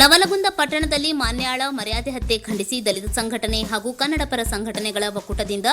ನವಲಗುಂದ ಪಟ್ಟಣದಲ್ಲಿ ಮಾನ್ಯಾಳ ಮರ್ಯಾದೆ ಹತ್ಯೆ ಖಂಡಿಸಿ ದಲಿತ ಸಂಘಟನೆ ಹಾಗೂ ಕನ್ನಡ ಪರ ಸಂಘಟನೆಗಳ ಒಕ್ಕೂಟದಿಂದ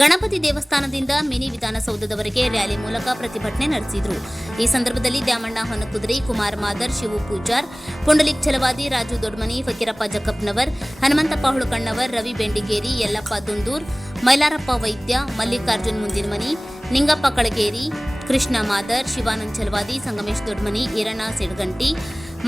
ಗಣಪತಿ ದೇವಸ್ಥಾನದಿಂದ ಮಿನಿ ವಿಧಾನಸೌಧದವರೆಗೆ ರ್ಯಾಲಿ ಮೂಲಕ ಪ್ರತಿಭಟನೆ ನಡೆಸಿದರು. ಈ ಸಂದರ್ಭದಲ್ಲಿ ದ್ಯಾಮಣ್ಣ ಹೊನಕುದ್ರಿ ಕುಮಾರ್ ಮಾದರ್, ಶಿವು ಪೂಜಾರ್, ಪುಂಡಲಿಕ್ ಛಲವಾದಿ, ರಾಜು ದೊಡ್ಮನಿ, ಫಕೀರಪ್ಪ ಜಕ್ಕಪ್ಪನವರ್ ಹನುಮಂತಪ್ಪ ಹುಳುಕಣ್ಣವರ್ ರವಿ ಬೆಂಡಿಗೇರಿ, ಯಲ್ಲಪ್ಪ ದುಂದೂರ್, ಮೈಲಾರಪ್ಪ ವೈದ್ಯ, ಮಲ್ಲಿಕಾರ್ಜುನ್ ಮುಂದಿನಮನಿ, ನಿಂಗಪ್ಪ ಕಳಗೇರಿ, ಕೃಷ್ಣ ಮಾದರ್, ಶಿವಾನಂದ್ ಛಲವಾದಿ, ಸಂಗಮೇಶ್ ದೊಡ್ಮನಿ, ಈರಣ್ಣ ಸಿಡ್ಗಂಟಿ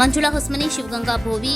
ಮಂಜುಳಾ ಹೊಸ್ಮನಿ, ಶಿವಗಂಗಾ ಭೋವಿ,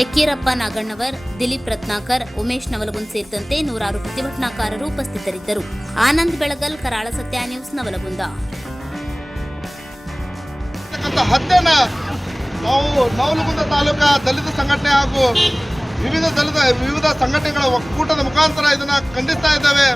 ಯಕ್ಕೀರಪ್ಪ ನಾಗಣ್ಣವರ್, ದಿಲೀಪ್ ರತ್ನಾಕರ್, ಉಮೇಶ್ ನವಲಗುಂದ್ ಸೇರಿದಂತೆ ನೂರಾರು ಪ್ರತಿಭಟನಾಕಾರರು ಉಪಸ್ಥಿತರಿದ್ದರು. ಆನಂದ್ ಬೆಳಗಲ್, ಕರಾಳ ಸತ್ಯ ನ್ಯೂಸ್, ನವಲಗುಂದ. ನಾವು ನವಲಗುಂದ ತಾಲೂಕಾ ದಲಿತ ಸಂಘಟನೆ ಹಾಗೂ ವಿವಿಧ ದಲಿತ, ವಿವಿಧ ಸಂಘಟನೆಗಳ ಒಕ್ಕೂಟದ ಮುಖಾಂತರ ಇದನ್ನ ಖಂಡಿಸ್ತಾ ಇದ್ದೇವೆ.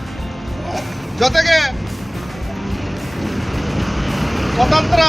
ಜೊತೆಗೆ ಸ್ವತಂತ್ರ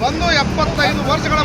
ಒಂದು ಎಪ್ಪತ್ತೈದು ವರ್ಷಗಳ